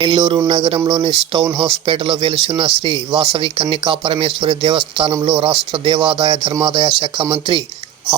నెల్లూరు నగరంలోని స్టౌన్ హాస్పిటల్లో వెలిసిన శ్రీ వాసవి కన్నికా పరమేశ్వరి దేవస్థానంలో రాష్ట్ర దేవాదాయ ధర్మాదాయ శాఖ మంత్రి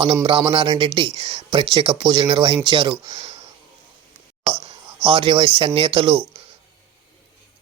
ఆనం రామనారాయణ రెడ్డి ప్రత్యేక పూజలు నిర్వహించారు. ఆర్యవైశ్య నేతలు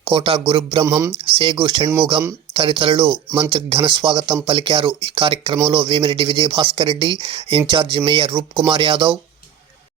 కోట గురుబ్రహ్మం సేగు షణ్ముఖం తదితరులు మంత్రి ఘనస్వాగతం పలికారు. ఈ కార్యక్రమంలో Vemireddy Vijayabhaskar Reddy in charge mayor Roop Kumar Yadav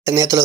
నేతలు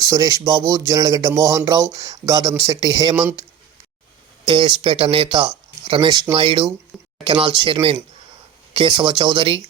సురేష్ బాబు జనలగడ్డ మోహన్ రావు గాదంశెట్టి హేమంత్ ఏఎస్పేట నేత రమేష్ నాయుడు కెనాల్ చైర్మన్ కేశవ చౌదరి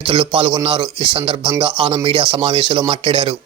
ఇతరులు పాల్గొన్నారు. ఈ సందర్భంగా ఆనం మీడియా సమావేశంలో మాట్లాడారు.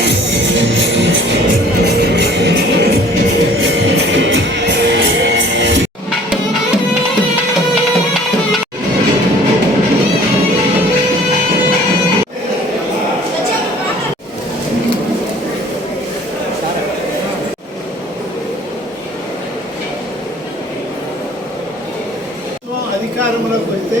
అధికారంలోకి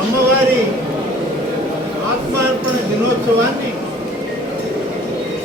అమ్మవారి ఆత్మార్పణ దినోత్సవాన్ని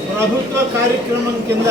ప్రభుత్వ కార్యక్రమం కింద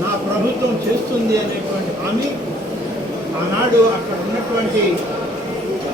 నా ప్రభుత్వం చేస్తుంది అనేటువంటి హామీ ఆనాడు అక్కడ ఉన్నటువంటి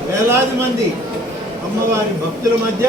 వేలాది మంది అమ్మవారి భక్తుల మధ్య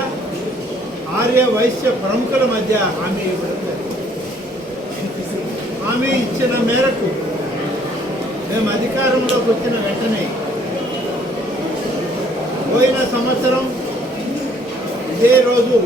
ఆర్య వైశ్య ప్రముఖుల మధ్య హామీ ఇవ్వడం హామీ ఇచ్చిన మేరకు మేము అధికారంలోకి వచ్చిన వెంటనే పోయిన సంవత్సరం ఇదే రోజు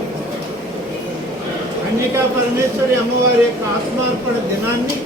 కన్యకా పరమేశ్వరి అమ్మవారి యొక్క ఆత్మార్పణ దినాన్ని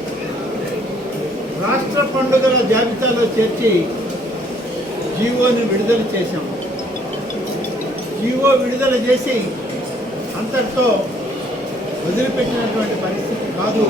రాష్ట్ర పండుగల జాబితాలో చేర్చి జీవోని విడుదల చేశాం. జీవో విడుదల చేసి అంతటితో వదిలిపెట్టినటువంటి పరిస్థితి కాదు.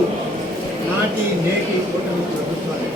నాటి నేటి కూటమి ప్రభుత్వాలు.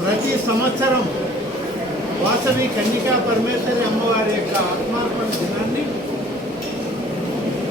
ప్రతి సంవత్సరం వాసవి కన్నికా పరమేశ్వరి అమ్మవారి యొక్క ఆత్మార్పణ దినాన్ని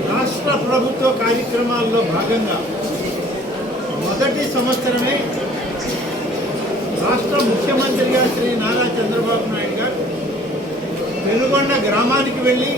రాష్ట్ర ప్రభుత్వ కార్యక్రమాల్లో భాగంగా మొదటి సంవత్సరమే రాష్ట్ర ముఖ్యమంత్రిగా శ్రీ నారా చంద్రబాబు నాయుడు గారు పెనుగొండ గ్రామానికి వెళ్ళి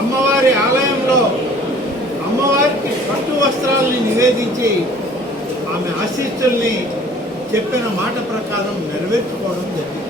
అమ్మవారి ఆలయంలో అమ్మవారికి పట్టు వస్త్రాలని నివేదించి ఆమె ఆశీస్సుల్ని చెప్పిన మాట ప్రకారం నెరవేర్చుకోవడం జరిగింది.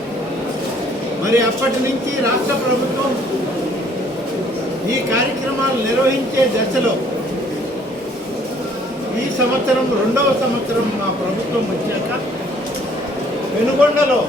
మరి అప్పటి నుంచి రాష్ట్ర ప్రభుత్వం ఈ కార్యక్రమాలు నిర్వహించే దశలో ఈ సంవత్సరం రెండవ సంవత్సరం మా ప్రభుత్వం వచ్చాక వెనుగొండలో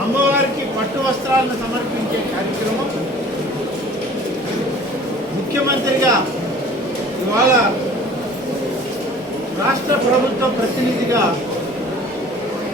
అమ్మవారికి పట్టు వస్త్రాలను సమర్పించే కార్యక్రమం ముఖ్యమంత్రిగా ఇవాళ రాష్ట్ర ప్రభుత్వ ప్రతినిధిగా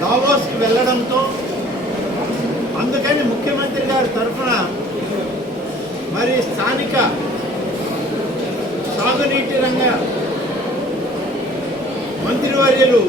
దావోస్కి వెళ్ళడంతో అందుకని ముఖ్యమంత్రి గారి తరఫున మరి స్థానిక సాగునీటి రంగ మంత్రివర్యులు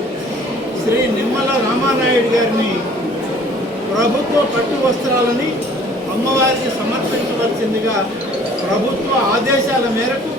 శ్రీ నిమ్మల రామానాయుడు గారిని ప్రభుత్వ పట్టు వస్త్రాలని అమ్మవారికి సమర్పించవలసిందిగా ప్రభుత్వ ఆదేశాల మేరకు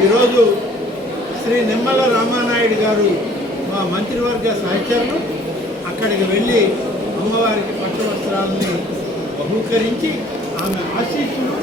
ఈరోజు శ్రీ నిమ్మల రామానాయుడు గారు మా మంత్రివర్గ సహచరులు అక్కడికి వెళ్ళి అమ్మవారికి పట్టు వస్త్రాలని బహూకరించి ఆమె ఆశీస్సులు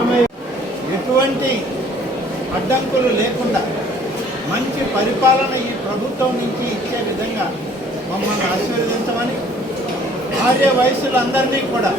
ఆమె ఎటువంటి అడ్డంకులు లేకుండా మంచి పరిపాలన ఈ ప్రభుత్వం నుంచి ఇచ్చే విధంగా మమ్మల్ని ఆశీర్వదించమని ఆర్య వయసులందరినీ కూడా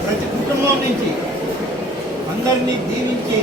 ప్రతి కుటుంబం నుంచి అందరినీ దీవించి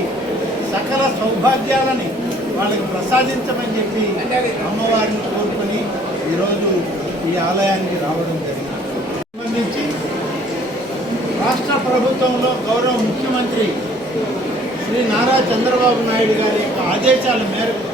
సకల సౌభాగ్యాలని వాళ్ళకి ప్రసాదించమని చెప్పి అమ్మవారిని కోరుకొని ఈరోజు ఈ ఆలయానికి రావడం జరిగింది. సంబంధించి రాష్ట్ర ప్రభుత్వంలో గౌరవ ముఖ్యమంత్రి శ్రీ నారా చంద్రబాబు నాయుడు గారి యొక్క ఆదేశాల మేరకు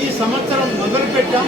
ఈ సంవత్సరం మొదలుపెట్టాం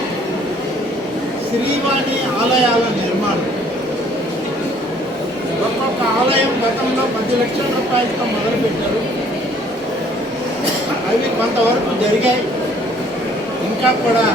శ్రీవాణి ఆలయాల నిర్మాణం. ఒక్కొక్క ఆలయం గతంలో పది లక్షల రూపాయలతో మొదలుపెట్టారు. అవి కొంతవరకు జరిగాయి. ఇంకా కూడా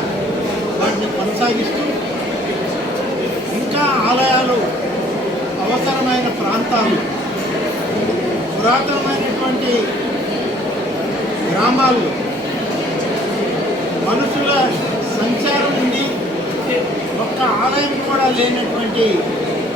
వాటిని కొనసాగిస్తూ ఇంకా ఆలయాలు అవసరమైన ప్రాంతాలు పురాతనమైనటువంటి గ్రామాల్లో మనుషుల సంచారం ఉంది ఒక్క ఆలయం కూడా లేనటువంటి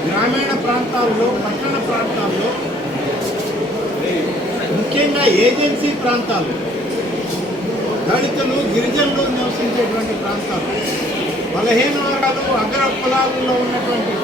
గ్రామీణ ప్రాంతాల్లో పట్టణ ప్రాంతాల్లో ముఖ్యంగా ఏజెన్సీ ప్రాంతాలు దళితులు గిరిజనులు నివసించేటువంటి ప్రాంతాలు. బలహీన వర్గాలు అగ్ర కులాలలో ఉన్నటువంటి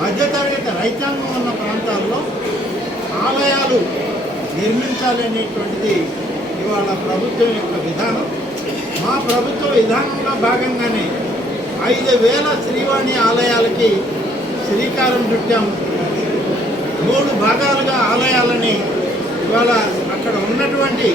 మధ్యతరగతి రైతాంగం ఉన్న ప్రాంతాల్లో ఆలయాలు నిర్మించాలి అనేటువంటిది ఇవాళ ప్రభుత్వం యొక్క విధానం. మా ప్రభుత్వ విధానంలో భాగంగానే ఐదు వేల శ్రీవాణి ఆలయాలకి శ్రీకారం చుట్టాము మూడు భాగాలుగా ఆలయాలని ఇవాళ అక్కడ ఉన్నటువంటి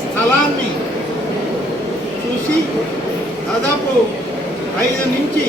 స్థలాన్ని చూసి దాదాపు ఐదు నుంచి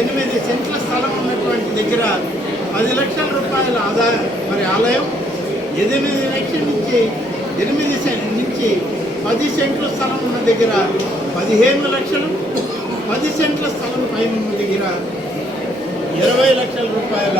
ఎనిమిది సెంట్ల స్థలం ఉన్నటువంటి దగ్గర పది లక్షల రూపాయల ఆదా మరి ఆలయం ఎనిమిది లక్షల నుంచి ఎనిమిది సెంట్ నుంచి పది సెంట్ల స్థలం ఉన్న దగ్గర పదిహేను లక్షలు పది సెంట్ల స్థలం పైన ఉన్న దగ్గర ఇరవై లక్షల రూపాయల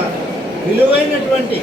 విలువైనటువంటి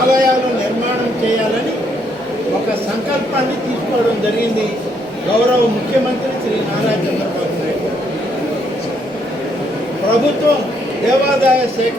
ఆలయాలు నిర్మాణం చేయాలని ఒక సంకల్పాన్ని తీసుకోవడం జరిగింది. గౌరవ ముఖ్యమంత్రి శ్రీ నారా చంద్రబాబు నాయుడు ప్రభుత్వం దేవాదాయ శాఖ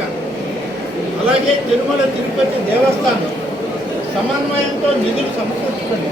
అలాగే తిరుమల తిరుపతి దేవస్థానం సమన్వయంతో నిధులు సమకూర్చుకుంది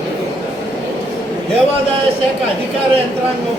దేవాదాయ శాఖ అధికార యంత్రాంగం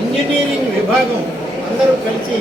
ఇంజనీరింగ్ విభాగం అందరూ కలిసి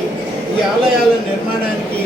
ఈ ఆలయాల నిర్మాణానికి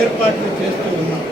ఏర్పాట్లు చేస్తూ ఉన్నాం.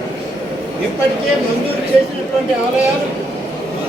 ఇప్పటికే మంజూరు చేసినటువంటి ఆలయాలు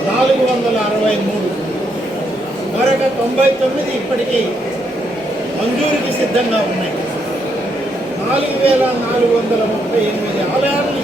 నాలుగు వందల అరవై మూడు. మరొక తొంభై తొమ్మిది ఇప్పటికీ మంజూరుకి సిద్ధంగా ఉన్నాయి. నాలుగు వేల నాలుగు వందల ముప్పై ఎనిమిది ఆలయాలని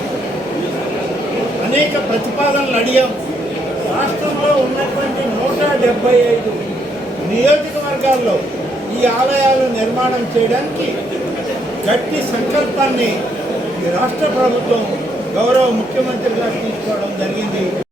అనేక ప్రతిపాదనలు అడిగాం. రాష్ట్రంలో ఉన్నటువంటి నూట డెబ్బై ఐదు నియోజకవర్గాల్లో ఈ ఆలయాలు నిర్మాణం చేయడానికి గట్టి సంకల్పాన్ని రాష్ట్ర ప్రభుత్వం గౌరవ ముఖ్యమంత్రి గారు తీసుకోవడం జరిగింది.